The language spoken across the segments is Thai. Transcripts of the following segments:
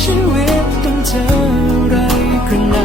ชีวิตต้องเจออะไรกระหน่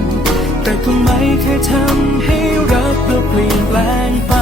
ำแต่ก็ไม่เคยทำให้รักเราเปลี่ยนแปลงไป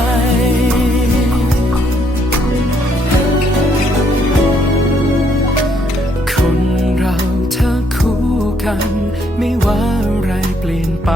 คนเราถ้าคู่กันไม่ว่าอะไรเปลี่ยนไป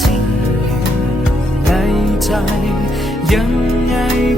สิ่งในใจ ยังไง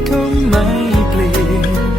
ก็ไม่เปลี่ยน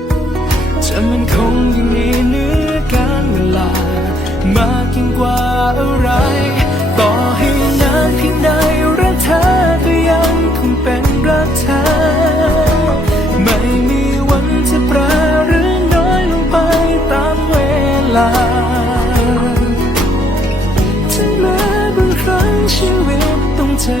เจอ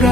ไร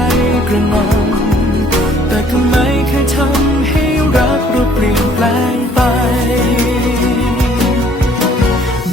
กระหน่ำแต่ก็ไม่เคยทำให้รักเราเปลี่ยนแปลงไป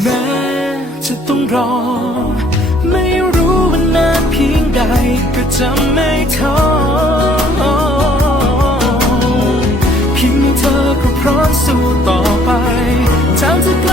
แม้จะต้องรอ ไม่รู้ว่านานเพียงใดก็จะไม่ท้อเพียงเธอก็พร้อมสู้ต่อไปทางจะกล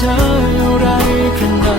ตต้องเจออะไรกระหน่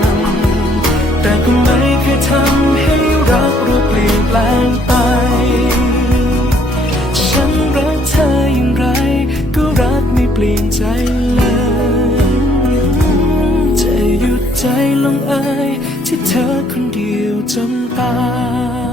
ำแต่ก็ไม่เคยทำให้รักเราเปลี่ยนแปลงไปฉันรักเธออย่างไร ก็รักไม่เปลี่ยนใจเลยจะหยุดใจลงเอยที่เธอคนเดียวจนตาย